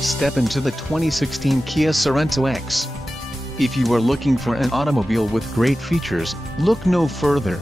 Step into the 2016 Kia Sorento X. If you are looking for an automobile with great features, look no further.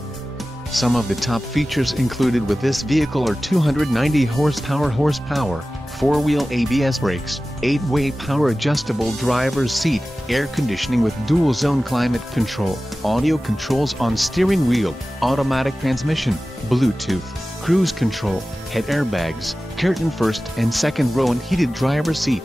Some of the top features included with this vehicle are 290 horsepower horsepower, 4-wheel ABS brakes, 8-way power adjustable driver's seat, air conditioning with dual-zone climate control, audio controls on steering wheel, automatic transmission, Bluetooth, cruise control, head airbags, curtain first and second row and heated driver seat.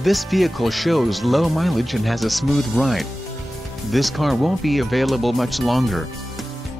This vehicle shows low mileage and has a smooth ride. This car won't be available much longer.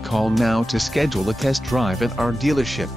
Call now to schedule a test drive at our dealership.